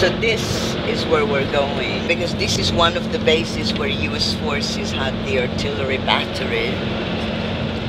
So this is where we're going because this is one of the bases where US forces had the artillery battery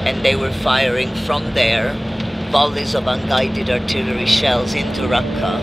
and they were firing from there volleys of unguided artillery shells into Raqqa.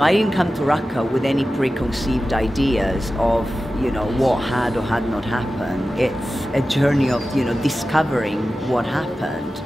I didn't come to Raqqa with any preconceived ideas of, you know, what had or had not happened. It's a journey of, you know, discovering what happened.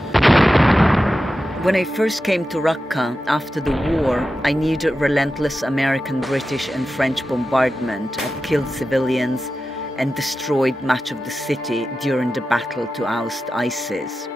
When I first came to Raqqa after the war, I that relentless American, British, and French bombardment had killed civilians and destroyed much of the city during the battle to oust ISIS.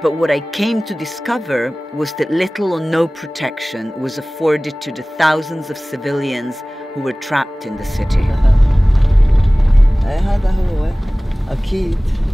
But what I came to discover was that little or no protection was afforded to the thousands of civilians who were trapped in the city.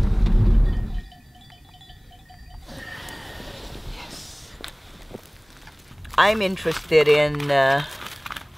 I'm interested in uh,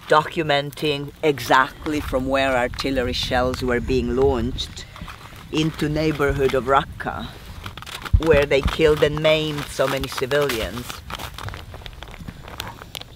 documenting exactly from where artillery shells were being launched into neighborhood of Raqqa where they killed and maimed so many civilians.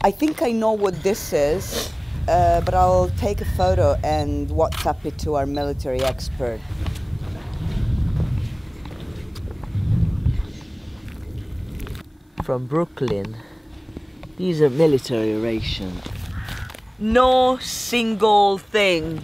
I think I know what this is, uh, but I'll take a photo and WhatsApp it to our military expert. From Brooklyn. These are military rations. No single thing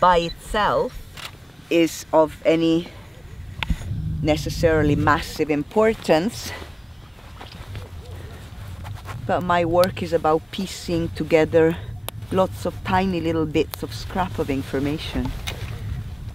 by itself is of any necessarily massive importance but my work is about piecing together lots of tiny little bits of scrap of information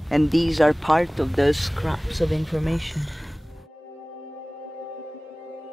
and these are part of those scraps of information.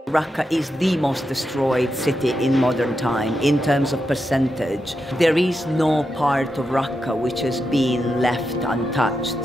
Raqqa is the most destroyed city in modern time in terms of percentage. There is no part of Raqqa which has been left untouched.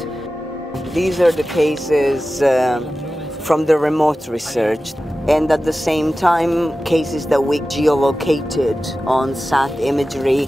These are the cases um, from the remote research and at the same time cases that we geolocated on sat imagery,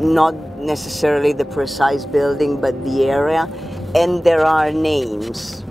not necessarily the precise building but the area and there are names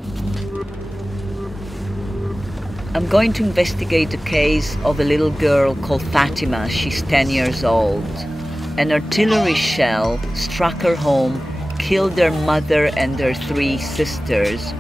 I'm going to investigate the case of a little girl called Fatima. She's 10 years old. An artillery shell struck her home, killed her mother and her three sisters,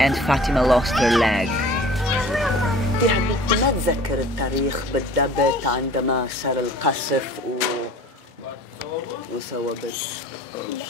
and Fatima lost her leg. ما اتذكر التاريخ بالضبط عندما صار القصف و... وصوبت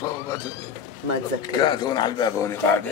صوبت ما أتذكر. كانت هون على الباب هون قاعدة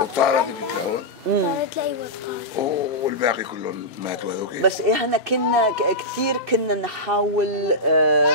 وطارت بك هون قالت لي وطار والباقي كلهم ماتوا هذوك. بس إحنا كنا ك- كثير كنا نحاول آه،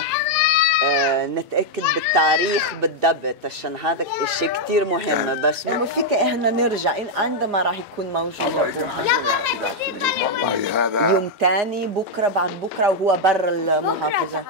آه، نتأكد بالتاريخ بالضبط عشان هذا الشيء كثير مهم. بس ما فيك إحنا نرجع. عندما راح يكون موجود. والله هذا يوم تاني بكرة بعد بكرة وهو برا المحافظة.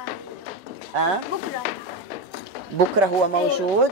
آه بكرة. بكرة هو موجود.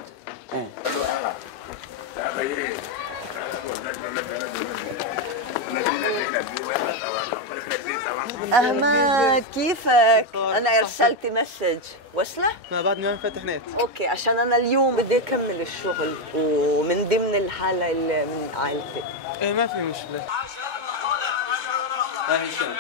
أحمد كيفك؟ أنا أرسلت مسج. وصلة؟ ما بعد ما فتح نت أوكي عشان أنا اليوم بدي أكمل الشغل ومن ضمن الحالة اللي من عائلتي. إيه ما في مشكلة.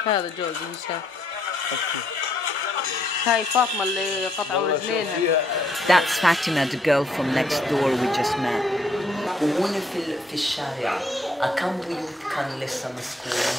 هذا جوزي هشام That's Fatima, the girl from next door we just met. وهنا في في الشارع. كم بيوت كان لسه مسكونة؟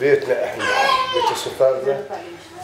بيتنا إحنا. بيت السفارة.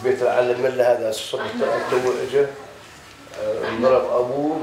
بيت العلم الله هذا الصبح تو اجى آه، انضرب أبوه.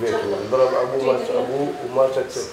بيته انضرب أبوه مات أبوه وماتت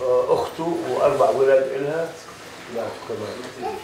آه، أخته وأربع ولاد إلها. ماتوا كمان.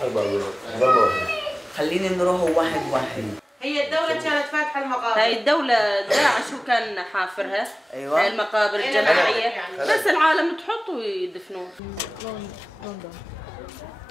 أربع ولاد. خليني نروح واحد واحد. كانت فاتحة المقابر هاي الدولة داعش هو كان حافرها أيوة. هاي المقابر الجماعية بس العالم تحط ويدفنوه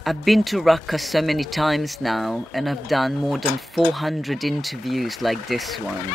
I've been to Raqqa so many times now and I've done more than 400 interviews like this one.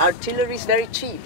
Artillery is very cheap,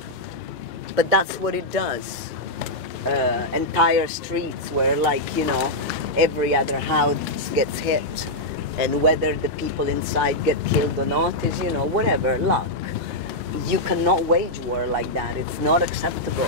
but that's what it does. Uh, entire streets where, like, you know, every other house gets hit, and whether the people inside get killed or not is, you know, whatever, luck. You cannot wage war like that, it's not acceptable.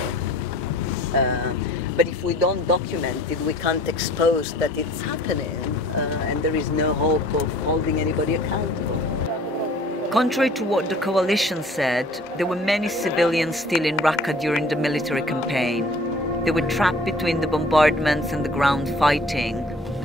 Uh, but if we don't document it, we can't expose that it's happening, uh, and there is no hope of holding anybody accountable. Contrary to what the coalition said, there were many civilians still in Raqqa during the military campaign. They were trapped between the bombardments and the ground fighting,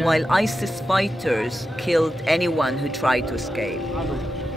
while ISIS fighters killed anyone who tried to escape.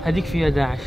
هذيك فيها داعش.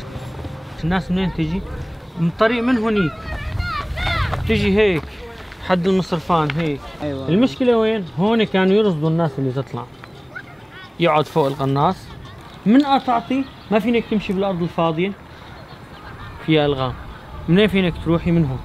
الناس منين تجي؟ من طريق من هونيك تجي هيك حد المصرفان هيك. أيوة. المشكلة وين؟ هون كانوا يرصدوا الناس اللي تطلع. يقعد فوق القناص. من قطعتي ما فينك تمشي بالأرض الفاضية. فيها ألغام. منين فينك تروحي؟ من هون.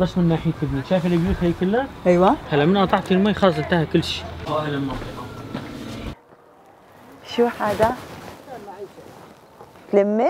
بس من ناحية البيوت شايف البيوت هي كلها؟ أيوة هلا من قطعتي المي خلص انتهى كل شيء هاي المنطقة شو هذا؟ تلمي؟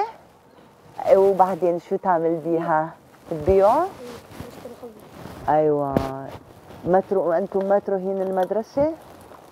وبعدين شو تعمل بيها؟ تبيعه؟ أيوه ما تروح أنتم ما تروحين المدرسة؟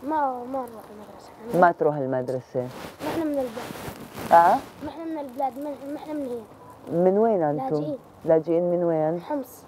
ما ما نروح المدرسة ما تروح المدرسة إحنا من البلاد آه إحنا من البلاد إحنا من هنا من وين أنتم؟ لاجئين. لاجئين من وين؟ حمص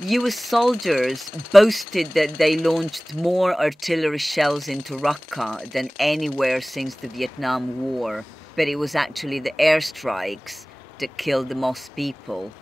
US soldiers boasted that they launched more artillery shells into Raqqa than anywhere since the Vietnam War, but it was actually the airstrikes that killed the most people,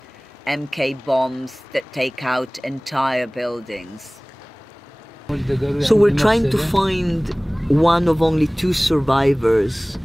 MK bombs that take out entire buildings. So we're trying to find one of only two survivors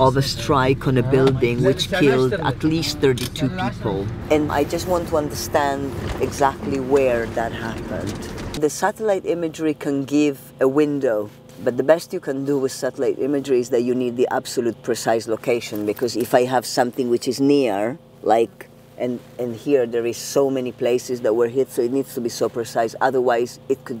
of a strike on a building which killed at least 32 people. And I just want to understand exactly where that happened. The satellite imagery can give a window, but the best you can do with satellite imagery is that you need the absolute precise location because if I have something which is near, like and and here there is so many places that were hit so it needs to be so precise otherwise it could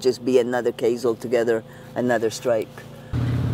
just be another case altogether another strike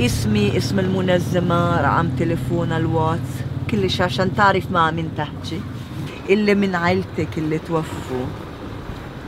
اسمي اسم المنظمة رقم تليفون الواتس كل شي عشان تعرف مع مين تحكي. اللي من عيلتك اللي توفوا.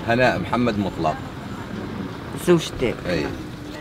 هناء محمد مطلق. زوجتك. إي.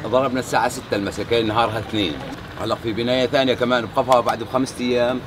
ضربنا الساعة 6 المساء كان نهارها اثنين. هلأ في بناية ثانية كمان بقفها بعد بخمسة أيام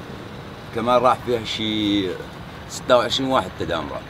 كمان راح فيها شي 26 واحد تدامرة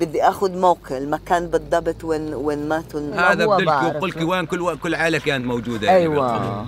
بدي آخذ موقع المكان بالضبط وين وين ماتوا هذا بدلك. وقلك وين كل كل عائلة كانت موجودة يعني. أيوه.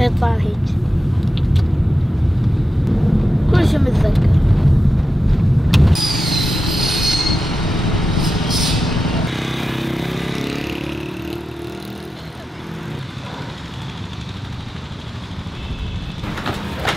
يطلع هيك. كل شيء متذكر.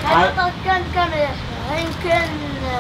هاي. كان كان هاي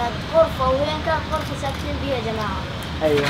كان غرفة وهي كانت غرفة ساكنين فيها جماعة. أيوه.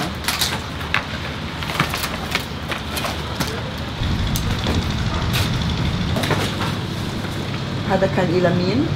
هذا كان إلى مين؟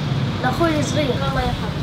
لأخوي صغير الله يرحمه.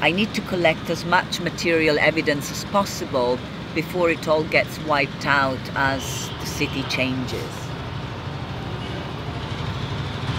I need to collect as much material evidence as possible before it all gets wiped out as the city changes.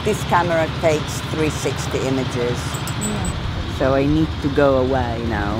This camera takes 360 images. So I need to go away now.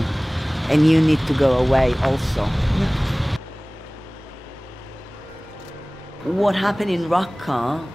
And you need to go away also. What happened in Raqqa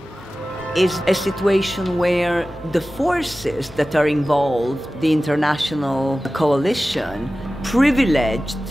is a situation where the forces that are involved, the international coalition, privileged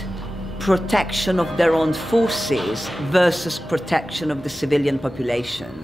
protection of their own forces versus protection of the civilian population.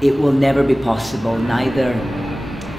It will never be possible, neither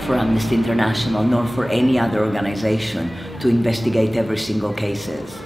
for Amnesty International nor for any other organization, to investigate every single cases.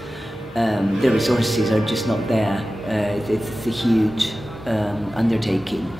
Um, the resources are just not there. Uh, it's, it's a huge um, undertaking.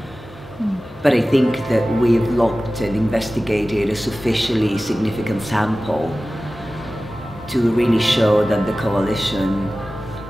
But I think that we've looked and investigated a sufficiently significant sample to really show that the coalition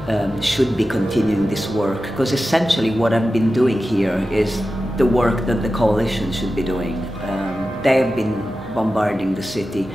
um, should be continuing this work. Because essentially, what I've been doing here is the work that the coalition should be doing. Um, they have been bombarding the city.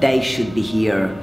They should be here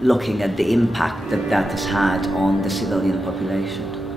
looking at the impact that that has had on the civilian population.